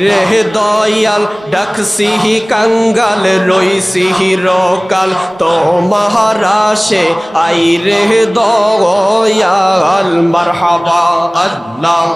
রে দয়াল ডাকসিহি কাঙ্গাল রইসিহি রকাল। তো মহারাশে আই রে দয়াল, মারহাবা আল্লাহ।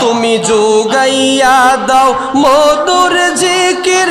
তুমি যোগাইয়া দাও মধুর জিকির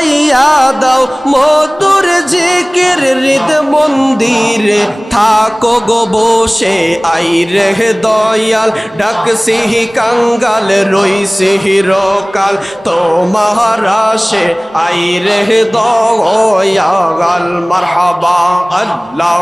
যুগাইয়া দাও মধুর জিকির হৃদ মন্দিরে। থাকো গো বসে, আই রে দয়াল, ডাক সিহি কাঙ্গাল, রই সিহি রকাল। তো মহারাশে আই রে দয়াল, মারহাবা আল্লাহ।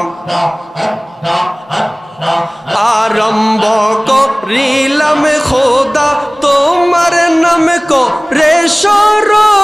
আরম্ভ করিলাম খোদা, তোমার নাম কো রে সরওয়ান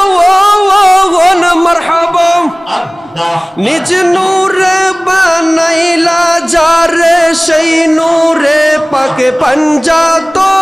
নিজ নূরে বানাইলা যারে সেই নূরে পাকে পঞ্জা তো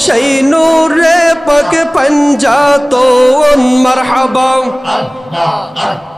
সেই নূরে পাকে পঞ্জা তো মারহাবা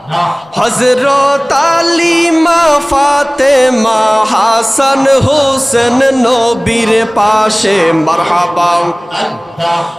হজরত আলিমা ফাতেমা হাসান হোসেন নবীর পাশে মারহাবা।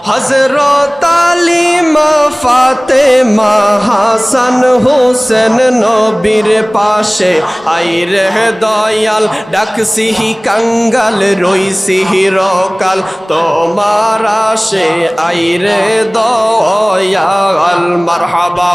হজরত আলিমা ফাতেমা হাসান হোসেন নবীর পাশে আই রে দয়াল, ডাক সিহি কাঙ্গাল, রই সিহি রকাল, তোমার আসে আই রে দয়াল, মারহাবা।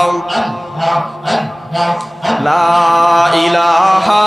লা ইলাহা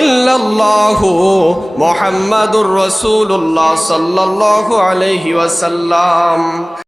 ইল্লাল্লাহু মুহাম্মাদুর রাসূলুল্লাহ আলাইহি ওয়াসাল্লাম।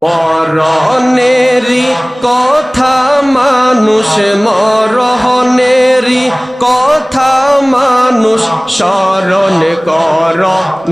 মরণেরই কথা মানুষ মরণেরই কথা মানুষ স্মরণ কর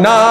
না।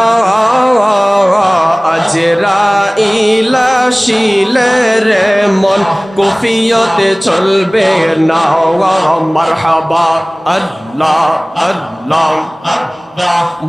আজরাইলা শিলের মন কুফিয়তে চলবে না। মারহাবা, আল্লাহ আল্লাহ।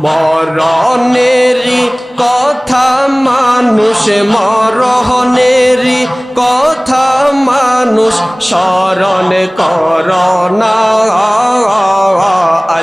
মরণেরই কথা মানুষ, মরণেরই কথা মানুষ স্মরণ কর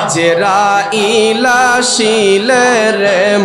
না আজরা ইলা শিলের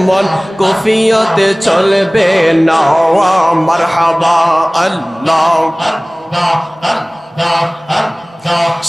মন, কফিয়তে চলবে না মারহাবা আল্লাহ।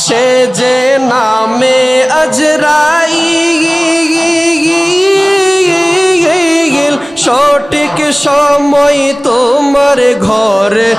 সে যে নামে আজরাই সঠিক সময় তোমার ঘরে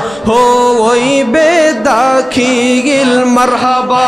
হইবে দাখিল। মারহাবা।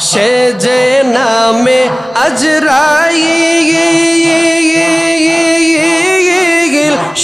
সে যে নামে আজরাই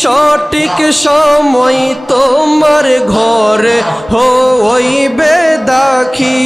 সঠিক সময় তোমার ঘরে হইবে দাখি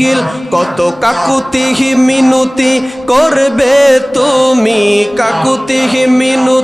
গিল কত কাকুতি মিনুতি করবে তুমি কাকুতি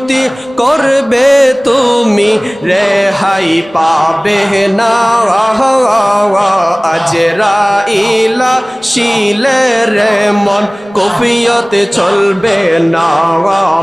মিনুতি করবে তুমি, রেহাই পাবে না। আজরা ইলা রে মন, কফিয়তে চলবে না।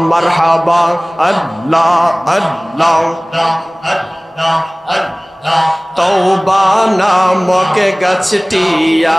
মারহাবা আল্লাহ আল্লাহ। তৌবা নামক গাছটি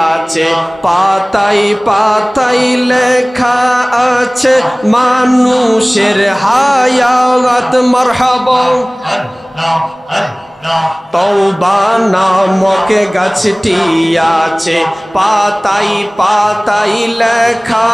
আছে পাতাই পাতাই লেখা আছে, মানুষের হায়াত, মারহাবা। তৌবা নামক গাছটি আছে পাতাই পাতাই লেখা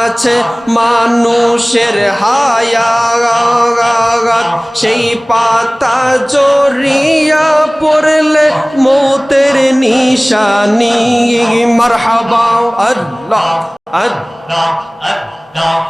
আছে, মানুষের হায়াত। সেই পাতা জড়িয়া পড়লে মৌতের নিশানি। মারহাবা আল্লাহ। আল্লাহ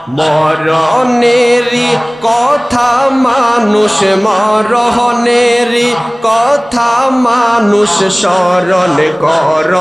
মরণেরই কথা মানুষ, মরণেরই কথা মানুষ, স্মরণ কর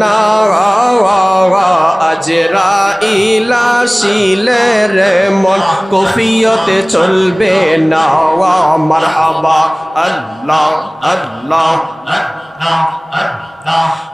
না। আজরা ইলা শিলের মন, কফিয়তে চলবে না। মারহাবা আল্লাহ আল্লাহ।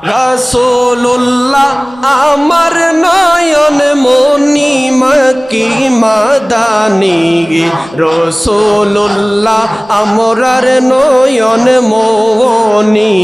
রসুল্লাহ আমার নয়ন মনি মকি মাদানি। রসুল্লাহ আমরার নয়ন মনি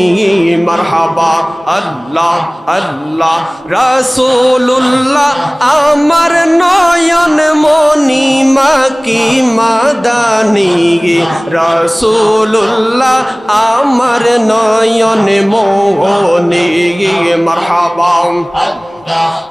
মারহাবা, আল্লাহ আল্লাহ। রসুল্লাহ আমার নয়ন মনি মকি মাদানি। রসুল্লাহ আমার নয়ন মনি মারহাবাম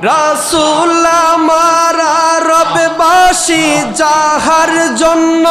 রাসুল মারা রববাসী যাহার জন্য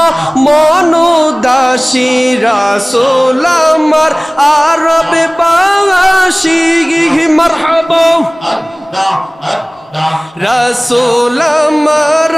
মনুদাসী। রাসুল আমার আরব আল্লাহ মারহাবা। রাসুল আমার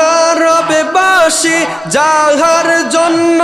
রববাসী যাহার জন্য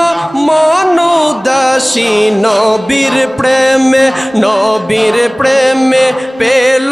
মনুদাসী নবীর প্রেমে নবীর প্রেমে পেল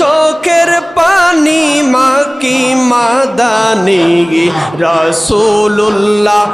চোখের পানি, মাকি মাদানি। রসুল্লাহ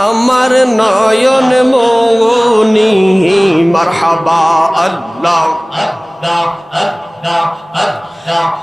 আমার নয়ন মৌনি মারহাবা আল্লাহ।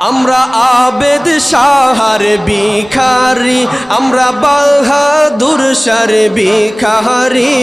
আমরা আবেদ সাহার বিখারি আমরা বাহাদুর সার বিখারি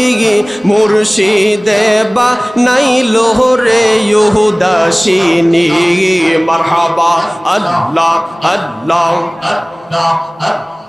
মুর্শিদে বা নাই লোহরে ইহুদাসিনী মারহাবা, আল্লাহ আল্লাহ আল্লাহ।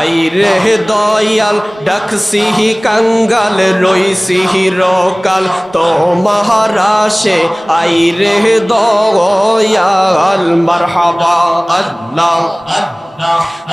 আই রে দয়াল ডাকসিহি কাঙ্গাল রইসিহি রকাল। তো মহারাশে আই রে দয়াল মারহাবা আল্লাহ।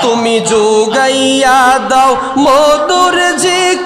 তুমি যোগাইয়া দাও মধুর জিকির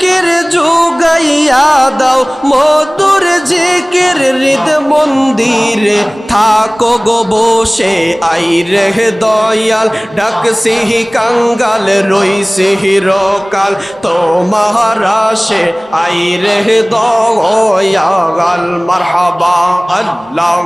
যোগাইয়া দাও মধুর জিকির হৃদ মন্দিরে। থাকো গো বসে, আই রে দয়াল, ডাক সিহি কাঙ্গাল, রই সিহি রকাল। তো মহারাশে আই রে দয়াল, মারহাবা আল্লাহ।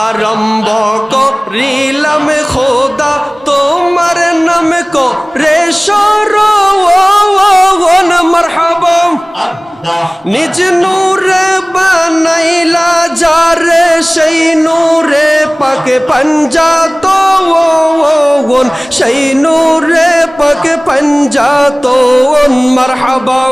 আরম্ভ করিলাম খোদা, তোমার নাম কো রে সরণ পঞ্জা তো সেই নূরে পাকে পঞ্জা তো মারহাবা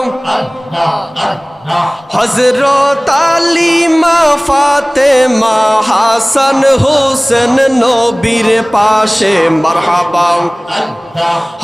হজরত আলিমা ফাতেমা হাসান হোসেন নবীর পাশে মারহাবা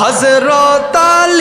হজরত আলিমা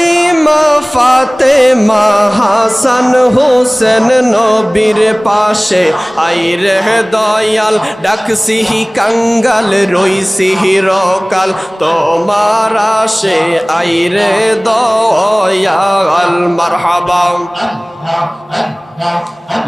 ফাতেমা হাসান হোসেন নবীর পাশে আই রে দয়াল ডাক সিহি কাঙ্গাল রই সিহি রকাল। তোমার আসে আই রে দয়াল, মারহাবা।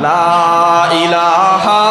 লা ইলাহা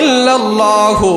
ইল্লাল্লাহু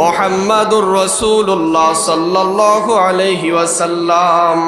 মুহাম্মাদুর রাসূলুল্লাহ সাল্লাল্লাহু আলাইহি ওয়াসাল্লাম।